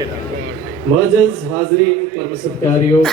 ਮਜਜ਼ ਹਾਜ਼ਰੀਨ ਪਰਮ ਸਤਿਕਾਰਯੋਗ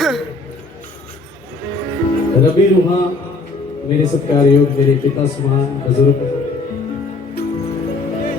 ਰਬੀ ਰੂਹਾਂ ਮੇਰੇ ਸਤਿਕਾਰਯੋਗ ਮੇਰੇ ਪਿਤਾ ਸਮਾਨ ਬਜ਼ੁਰਗ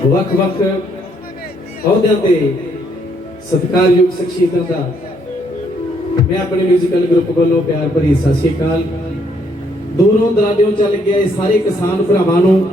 ਵਕ ਵਕ ਅਹੁਦਿਆਂ ਤੇ ਸਤਿਕਾਰਯੋਗ ਸ਼ਖਸੀਅਤਾਂ ਦਾ ਮੈਂ ਆਪਣੇ ਮਿਊਜ਼ੀਕਲ ਗਰੁੱਪ ਵੱਲੋਂ ਪਿਆਰ ਭਰੀ ਸਤਿ ਸ਼੍ਰੀ ਅਕਾਲ ਦੂਰੋਂ ਦਰਾਡਿਓਂ ਚੱਲ ਗਿਆ ਇਹ ਸਾਰੇ ਕਿਸਾਨ ਭਰਾਵਾਂ ਨੂੰ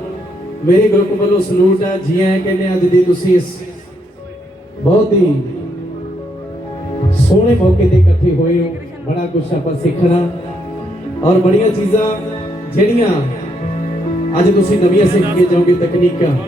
ਮੇਰੇ ਗਰੁੱਪ ਵੱਲੋਂ ਸਲੂਟ ਹੈ ਜੀ ਆਇਆਂ ਕਹਿੰਦੇ ਅੱਜ ਦੀ ਤੁਸੀਂ ਇਸ ਬਹੁਤ ਹੀ ਸੋਹਣੇ ਮੌਕੇ ਤੇ ਇਕੱਠੇ ਹੋਏ ਹੋ। ਬੜਾ ਕੁਝ ਆਪਾਂ ਸਿੱਖਣਾ। ਔਰ ਬੜੀਆਂ ਚੀਜ਼ਾਂ ਜਿਹੜੀਆਂ ਅੱਜ ਤੁਸੀਂ ਨਵੀਆਂ ਸਿੱਖ ਕੇ ਜਾਓਗੇ ਤਕਨੀਕਾਂ।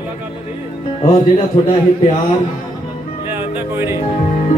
ਔਰ ਜਿਹੜਾ ਤੁਹਾਡਾ ਇਹ ਪਿਆਰ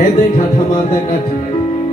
ਐਦਾਂ ਹੀ ਠਾਠਾ ਮਾਰਦਾ ਇਕੱਠ।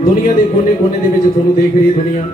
ਦੁਨੀਆ ਦੇ ਕੋਨੇ-ਕੋਨੇ ਦੇ ਵਿੱਚ ਤੁਹਾਨੂੰ ਦੇਖ ਰਹੀ ਹੈ ਦੁਨੀਆ।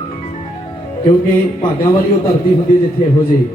ਕਿਉਂਕਿ ਭਾਗਾਂ ਵਾਲੀ ਉਹ ਧਰਤੀ ਹੁੰਦੀ ਹੈ ਜਿੱਥੇ ਇਹੋ ਜਿਹੇ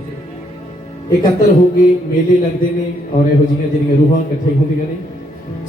ਇਕੱਤਰ ਹੋ ਕੇ ਮੇਲੇ ਲੱਗਦੇ ਨੇ ਔਰ ਇਹੋ ਜਿਹੀਆਂ ਜਿਹੜੀਆਂ ਰੂਹਾਂ ਇਕੱਠੇ ਹੁੰਦੀਆਂ ਨੇ।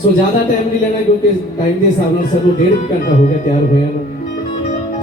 ਸੋ ਜ਼ਿਆਦਾ ਟਾਈਮ ਨਹੀਂ ਲੈਣਾ ਕਿਉਂਕਿ ਟਾਈਮ ਦੇ ਹਿਸਾਬ ਨਾਲ ਸਾਨੂੰ ਡੇਢ ਘੰਟਾ ਹੋ ਗਿਆ ਤਿਆਰ ਹੋਇਆ ਨੂੰ।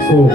ਸੋ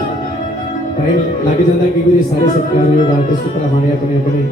ਟਾਈਮ ਲੱਗ ਜਾਂਦਾ ਕਿ ਵੀ ਸਾਰੇ ਸਤਿਕਾਰਯੋਗ ਆਰਟਿਸਟ ਭਰਾਵਾਂ ਨੇ ਆਪਣੇ ਆਪਣੇ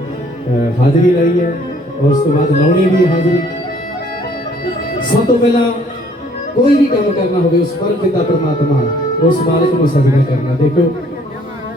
ਹਾਜ਼ਰੀ ਲਾਈ ਹੈ ਔਰ ਉਸ ਤੋਂ ਬਾਅਦ ਲਾਉਣੀ ਵੀ ਹਾਜ਼ਰੀ। ਸਭ ਤੋਂ ਪਹਿਲਾਂ ਕੋਈ ਵੀ ਕੰਮ ਕਰਨਾ ਹੋਵੇ, ਉਸ ਪਰਮ ਪਿਤਾ ਪਰਮਾਤਮਾ ਉਸ ਮਾਲਕ ਨੂੰ ਸਜਦਾ ਕਰਨਾ। ਦੇਖੋ,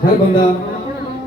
ਹਰ ਬੰਦਾ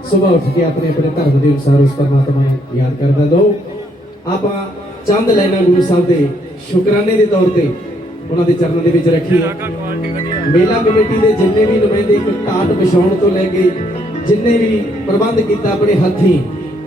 ਸਵੇਰ ਉੱਠ ਕੇ ਆਪਣੇ ਆਪਣੇ ਧਰਮ ਦੇ ਅਨੁਸਾਰ ਉਸ ਪਰਮਾਤਮਾ ਨੂੰ ਯਾਦ ਕਰਦਾ। ਦੋ ਆਪਾਂ ਚੰਦ ਲੈਣਾ ਗੁਰੂ ਸਾਹਿਬ ਦੇ ਸ਼ੁਕਰਾਨੇ ਦੇ ਤੌਰ ਤੇ ਉਹਨਾਂ ਦੇ ਚਰਨਾਂ ਦੇ ਵਿੱਚ ਰੱਖੀ ਮੇਲਾ ਕਮੇਟੀ ਦੇ ਜਿੰਨੇ ਵੀ ਨੁਮਾਇੰਦੇ ਇੱਕ ਟਾਟ ਵਿਛਾਉਣ ਤੋਂ ਲੈ ਕੇ ਜਿੰਨੇ ਵੀ ਪ੍ਰਬੰਧ ਕੀਤਾ ਆਪਣੇ ਹੱਥੀਂ,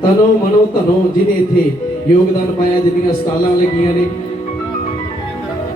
ਤਨੋ ਮਨੋ ਧਨੋ ਜਿਹਨੇ ਇੱਥੇ ਯੋਗਦਾਨ ਪਾਇਆ, ਜਿੰਨੀਆਂ ਸਟਾਲਾਂ ਲੱਗੀਆਂ ਨੇ।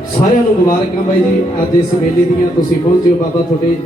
ਸਾਰਿਆਂ ਨੂੰ ਮੁਬਾਰਕਾਂ ਬਾਈ ਜੀ। ਅੱਜ ਇਸ ਮੇਲੇ ਦੀਆਂ ਤੁਸੀਂ ਪਹੁੰਚਿਓ ਬਾਬਾ ਤੁਹਾਡੇ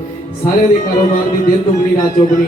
ਸਾਰਿਆਂ ਦੇ ਕਾਰੋਬਾਰ ਦੀ ਦਿਨ ਦੁਗਣੀ, ਰਾਤ ਚੌਗਣੀ।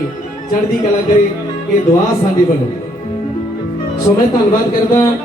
ਚੜ੍ਹਦੀ ਕਲਾ ਕਰੇ ਇਹ ਦੁਆ ਸਾਡੇ ਵੱਲੋਂ। ਸੋ ਮੈਂ ਧੰਨਵਾਦ ਕਰਦਾ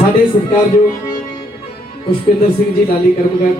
ਸਾਡੇ ਸਤਿਕਾਰਯੋਗ ਪੁਸ਼ਪਿੰਦਰ ਸਿੰਘ ਜੀ, ਲਾਲੀ ਕਰਮਗੜ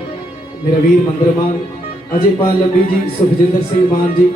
ਮੇਰਾ ਵੀਰ ਮੰਦਰਮਾਨ ਅਜੇਪਾਲ ਲੰਬੀ ਜੀ, ਸੁਖਜਿੰਦਰ ਸਿੰਘ ਮਾਨ ਜੀ,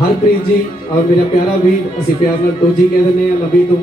ਹਰਪ੍ਰੀਤ ਜੀ ਔਰ ਮੇਰਾ ਪਿਆਰਾ ਵੀਰ, ਅਸੀਂ ਪਿਆਰ ਨਾਲ ਟੋਜੀ ਕਹਿ ਦਿੰਦੇ ਆ ਲੰਬੀ ਤੋਂ।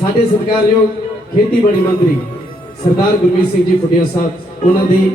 ਸਾਡੇ ਸਤਿਕਾਰਯੋਗ ਖੇਤੀਬਾੜੀ ਮੰਤਰੀ ਸਰਦਾਰ ਗੁਰਮੀਤ ਸਿੰਘ ਜੀ ਫੁੱਟਿਆ ਸਾਹਿਬ, ਉਹਨਾਂ ਦੀ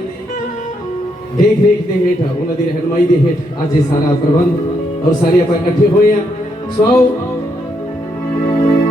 ਦੇਖ ਰੇਖ ਦੇ ਹੇਠ, ਉਹਨਾਂ ਦੀ ਰਹਿਨਮਾਈ ਦੇ ਹੇਠ ਅੱਜ ਇਹ ਸਾਰਾ ਪ੍ਰਬੰਧ ਔਰ ਸਾਰੇ ਆਪਾਂ ਇਕੱਠੇ ਹੋਏ ਆ ਸੋ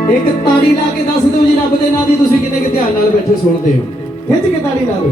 ਇੱਕ ਤਾੜੀ ਲਾ ਕੇ ਦੱਸ ਦਿਓ ਜੀ, ਰੱਬ ਦੇ ਨਾਂ ਦੀ ਤੁਸੀਂ ਕਿੰਨੇ ਕਿ ਧਿਆਨ ਨਾਲ ਬੈਠੇ ਸੁਣਦੇ ਹੋ। ਖਿੱਚ ਕੇ ਤਾੜੀ ਲਾ ਦਿਓ।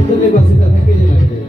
ਇੱਧਰਲੇ ਪਾਸੇ ਤਾਂ ਥੱਕੇ ਜਿਹੇ ਲੱਗਦੇ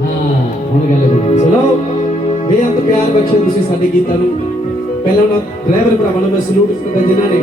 ਹਾਂ, ਹੁਣ ਗੱਲ ਬਣੀ ਚਲੋ ਬੇਅੰਤ ਪਿਆਰ ਬਖਸ਼ੇ ਤੁਸੀਂ ਸਾਡੇ ਗੀਤਾਂ ਨੂੰ। ਪਹਿਲਾਂ ਉਹਨਾਂ ਡਰਾਈਵਰ ਭਰਾਵਾਂ ਨੂੰ ਮੈਂ ਸਲੂਟ ਕਰਦਾ ਜਿਨ੍ਹਾਂ ਨੇ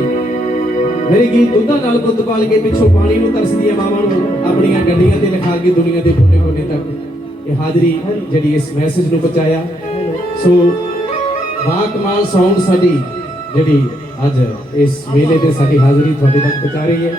ਮੇਰੇ ਗੀਤ ਦੁੱਧਾਂ ਨਾਲ ਬੁੱਧ ਪਾਲ ਕੇ ਪਿੱਛੋਂ ਪਾਣੀ ਨੂੰ ਤਰਸਦੀਆਂ ਮਾਵਾਂ ਨੂੰ ਆਪਣੀਆਂ ਗੱਡੀਆਂ ਤੇ ਲਿਖਾ ਕੇ ਦੁਨੀਆ ਦੇ ਕੋਨੇ ਕੋਨੇ ਤੱਕ ਇਹ ਹਾਜ਼ਰੀ ਜਿਹੜੀ ਇਸ ਮੈਸੇਜ ਨੂੰ ਪਹੁੰਚਾਇਆ। ਸੋ ਬਾ ਸੌਂਗ ਸਾਡੀ ਜਿਹੜੀ ਅੱਜ ਇਸ ਮੇਲੇ ਤੇ ਸਾਡੀ ਹਾਜ਼ਰੀ ਤੁਹਾਡੇ ਤੱਕ ਪਹੁੰਚਾ ਰਹੀ ਹੈ।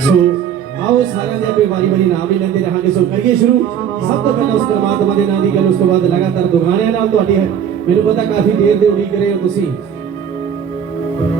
ਸੋ ਆਓ ਸਾਰਿਆਂ ਦੇ ਆਪੇ ਵਾਰੀ ਵਾਰੀ ਨਾਮ ਹੀ ਲੈਂਦੇ ਰਹਾਂਗੇ। ਸੋ ਕਰੀਏ ਸ਼ੁਰੂ। ਸਭ ਤੋਂ ਪਹਿਲਾਂ ਉਸ ਪਰਮਾਤਮਾ ਦੇ ਨਾਮ ਦੀ ਗੱਲ, ਉਸ ਤੋਂ ਬਾਅਦ ਲਗਾਤਾਰ ਦੁਗਾਣਿਆਂ ਨਾਲ ਤੁਹਾਡੀ ਹੈ। ਮੈਨੂੰ ਪਤਾ ਕਾਫੀ ਦੇਰ ਦੇ ਉਡੀਕ ਰਹੇ ਹੋ ਤੁਸੀਂ।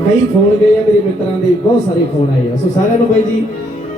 ਕਈ ਫੋਨ ਗਏ ਆ ਮੇਰੇ ਮਿੱਤਰਾਂ ਦੇ, ਬਹੁਤ ਸਾਰੇ ਫੋਨ ਆਏ ਆ। ਸੋ ਸਾਰਿਆਂ ਨੂੰ ਬਾਈ ਜੀ,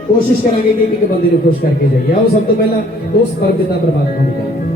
ਕੋਸ਼ਿਸ਼ ਕਰਾਂਗੇ ਕਿ ਇੱਕ ਬੰਦੇ ਨੂੰ ਖੁਸ਼ ਕਰਕੇ ਜਾਈਏ। ਆਓ ਸਭ ਤੋਂ ਪਹਿਲਾਂ ਉਸ ਪਰਮ ਪਿਤਾ ਪਰਮਾਤਮਾ ਦੀ ਗੱਲ